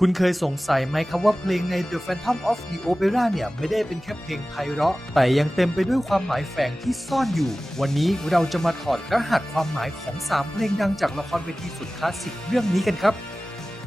คุณเคยสงสัยไหมครับว่าเพลงใน The Phantom of the Opera เนี่ยไม่ได้เป็นแค่เพลงไพเราะ แต่ยังเต็มไปด้วยความหมายแฝงที่ซ่อนอยู่ วันนี้เราจะมาถอดรหัสความหมายของ 3 เพลงดังจากละครเวทีสุดคลาสสิกเรื่องนี้กันครับ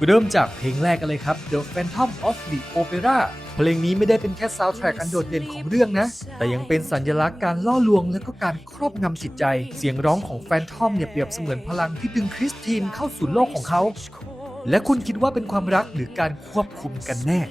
เริ่มจากเพลงแรกกันเลยครับ The Phantom of the Opera เพลงนี้ไม่ได้เป็นแค่ซาวด์แทร็กอันโดดเด่นของเรื่องนะ แต่ยังเป็นสัญลักษณ์การล่อลวงและก็การครอบงำจิตใจ เสียงร้องของแฟนทอมเนี่ยเปรียบเสมือนพลังที่ดึงคริสตินเข้าสู่โลกของเขา และคุณคิดว่าเป็นความรักหรือการควบคุมกันแน่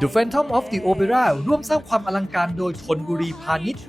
The Phantom of the Opera ร่วมสร้างความอลังการโดยธนบุรีพาณิชย์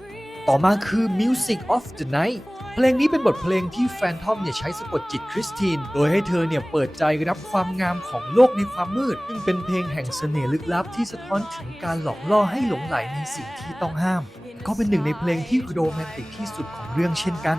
ต่อมาคือ Music of the Night เพลงนี้เป็นบทเพลงที่แฟนทอมเนี่ยใช้สะกดจิตคริสตินโดยให้เธอเนี่ยเปิดใจรับความงามของโลกในความมืด ซึ่งเป็นเพลงแห่งเสน่ห์ลึกลับที่สะท้อนถึงการหลอกล่อให้หลงไหลในสิ่งที่ต้องห้าม ก็เป็นหนึ่งในเพลงที่โรแมนติกที่สุดของเรื่องเช่นกัน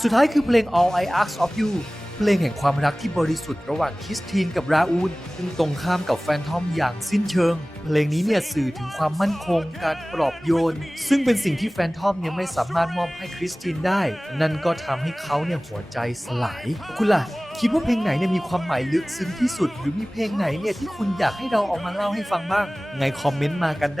สุดท้ายคือเพลง All I Ask of You เพลงแห่งความรักที่บริสุทธิ์ระหว่างคริสตินกับราอูลซึ่งตรงข้ามกับแฟนทอมอย่างสิ้นเชิง เพลงนี้เนี่ยสื่อถึงความมั่นคง การปลอบโยน ซึ่งเป็นสิ่งที่แฟนทอมเนี่ยไม่สามารถมอบให้คริสตินได้ นั่นก็ทำให้เขาเนี่ยหัวใจสลาย คุณล่ะ คิดว่าเพลงไหนเนี่ยมีความหมายลึกซึ้งที่สุด หรือมีเพลงไหนเนี่ยที่คุณอยากให้เราเอามาเล่าให้ฟังบ้าง ไงคอมเมนต์มากันไ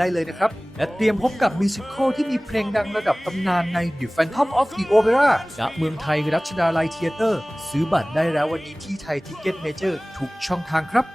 ด้เลยนะครับ และเตรียมพบกับมิวสิควลที่มีเพลงดังระดับตำนานใน The Phantom of the Opera ณเมืองไทยรัชดาลัยเทียเตอร์ ซื้อบัตรได้แล้ววันนี้ที่ไทยทิกเก็ตเมเจอร์ทุกช่องทางครับ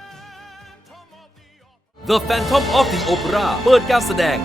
The Phantom of the Opera เปิดการแสดง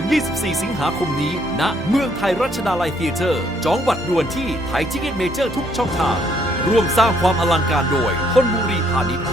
5-24 สิงหาคมนี้ณเมืองไทยรัชดาลัยเธียเตอร์ จองบัตรด่วนที่ไทยทิกเก็ตเมเจอร์ทุกช่องทาง ร่วมสร้างความอลังการโดยคนบุรีพาณิชย์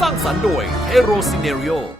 สร้างสรรค์โดยเทโรซิเนริโอ